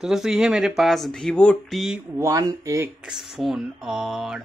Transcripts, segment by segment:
तो दोस्तों, ये मेरे पास Vivo T one X phone और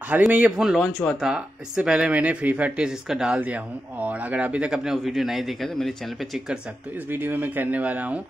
हाल ही में ये फ़ोन लॉन्च हुआ था। इससे पहले मैंने फ्री फायर टेस्ट इसका डाल दिया हूँ और अगर अभी तक अपने वो वीडियो नहीं देखा तो मेरे चैनल पे चेक कर सकते हो। इस वीडियो में मैं करने वाला हूँ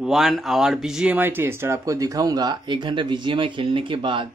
वन आवर बीजीएमआई टेस्ट और आपको दिखाऊँगा एक घंटा बी खेलने के बाद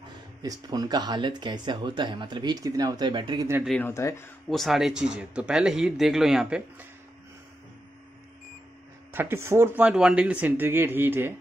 इस फ़ोन का हालत कैसा होता है। मतलब हीट कितना होता है बैटरी कितना ड्रेन होता है, वो सारी चीज़ें। तो पहले हीट देख लो यहाँ पे। 34.1 डिग्री सेंटीग्रेड हीट है,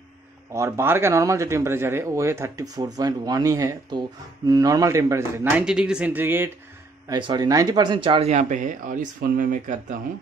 और बाहर का नॉर्मल जो टेम्परेचर है, वो है 34.1 ही है तो नॉर्मल टेम्परेचर है। 90 degree centigrade sorry 90 percent charge यहाँ पे है, और इस फ़ोन में मैं करता हूँ,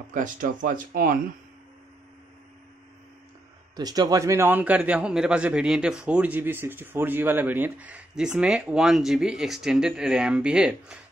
आपका स्टॉप वॉच ऑन तो स्टॉप वॉच मैंने ऑन कर दिया हूँ। मेरे पास जो वेरिएंट है four G B sixty four G वाला वेरिएंट जिसमें one G B extended RAM भी है।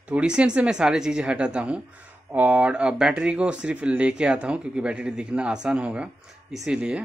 तो रिसेंट से मैं सारी चीज़ें हटाता हूँ। और बैटरी को सिर्फ़ लेके आता हूँ, क्योंकि बैटरी दिखना आसान होगा, इसीलिए।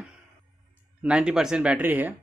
90 परसेंट बैटरी है।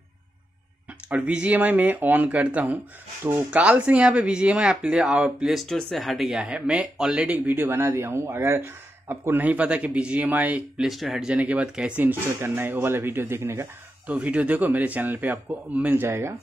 और वी में ऑन करता हूँ। तो काल से यहाँ पे V G play play store से हट गया है। मैं ऑलरेडी एक वीडियो बना दिया हूँ। अगर आपको नहीं पता कि बी जी प्ले स्टोर हट जाने के बाद कैसे इंस्टॉल करना है, वो वाला वीडियो देखने का तो वीडियो देखो, मेरे चैनल पे आपको मिल जाएगा।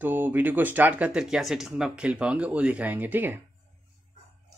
तो वीडियो को स्टार्ट करते, क्या सेटिंग में आप खेल पाओगे, वो दिखाएँगे, ठीक है?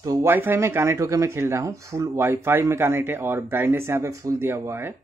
तो वाईफाई में कनेक्ट होकर मैं खेल रहा हूँ। फुल वाईफाई में कनेक्ट है और ब्राइटनेस यहाँ पे फुल दिया हुआ है।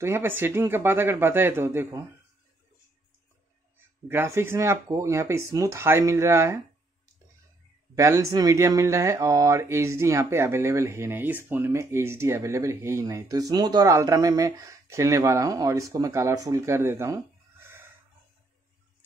तो यहाँ पे सेटिंग का बात अगर बताए तो देखो। ग्राफिक्स में आपको यहाँ पे स्मूथ हाई मिल रहा है। बैलेंस में मीडियम मिल रहा है और एच डी यहाँ पे अवेलेबल है नहीं। इस फ़ोन में एच डी अवेलेबल है ही नहीं। तो स्मूथ और अल्ट्रा में मैं खेलने वाला हूँ और इसको मैं कलरफुल कर देता हूँ।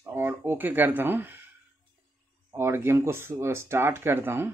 और ओके करता हूँ। और गेम को स्टार्ट करता हूँ।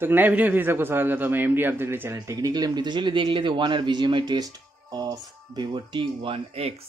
तो नए वीडियो में फिर सबको स्वागत करता हूँ। मैं एम डी आप देख रहे चैनल टेक्निकल एम डी तो चलिए देख लेते वन और BGMI test of Vivo T one X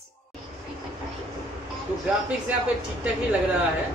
तो ग्राफिक्स यहाँ पे ठीक ठाक ही लग रहा है।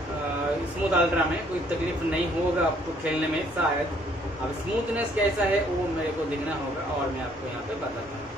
स्मूथ अल्ट्रा में, कोई तकलीफ़ नहीं होगा आपको खेलने में, शायद। अब स्मूथनेस कैसा है, वो मेरे को देखना होगा और मैं आपको यहाँ पे बताता हूँ।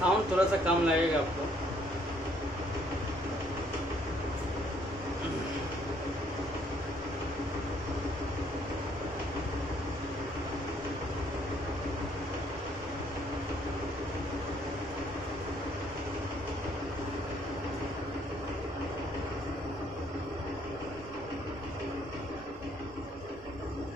साउंड थोड़ा सा कम लगेगा आपको।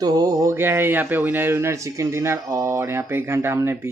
तो हो हो गया है यहाँ पे विनर विनर चिकन डिनर और यहाँ पे एक घंटा हमने बी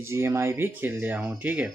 भी खेल लिया हूँ, ठीक है?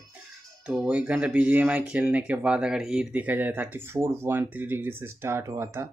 तो एक घंटा बी खेलने के बाद अगर हीट देखा जाए thirty four point three degree से स्टार्ट हुआ था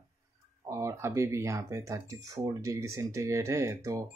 और अभी भी यहाँ पे थर्टी फोर डिग्री सेंटीग्रेड है तो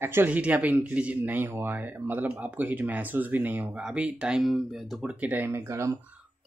एक्चुअल हीट यहाँ पे इंक्रीज नहीं हुआ है। मतलब आपको हीट महसूस भी नहीं होगा। अभी टाइम दोपहर के टाइम में गर्म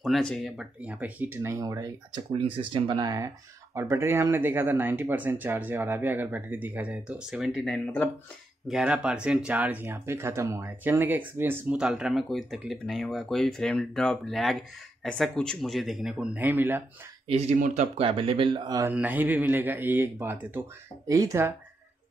होना चाहिए बट यहाँ पे हीट नहीं हो रहा है। अच्छा कूलिंग सिस्टम बनाया है। और बैटरी हमने देखा था नाइन्टी परसेंट चार्ज है और अभी अगर बैटरी देखा जाए तो सेवेंटी नाइन मतलब ग्यारह परसेंट चार्ज यहाँ पे ख़त्म हुआ है। खेलने का एक्सपीरियंस स्मूथ अल्ट्रा में कोई तकलीफ़ नहीं हुआ कोई भी फ्रेम ड्रॉप लैग ऐसा कुछ मुझे देखने को नहीं मिला। एच डी मोड तो आपको अवेलेबल नहीं भी मिलेगा यही एक बात है। तो यही था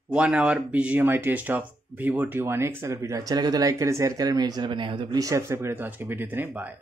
one hour B G M I test of Vivo T one X अगर वीडियो अच्छा लगे तो लाइक करें शेयर करें, मेरे चैनल पर नए हो तो प्लीज़ सब्सक्राइब करें। तो आज के वीडियो इतने बाय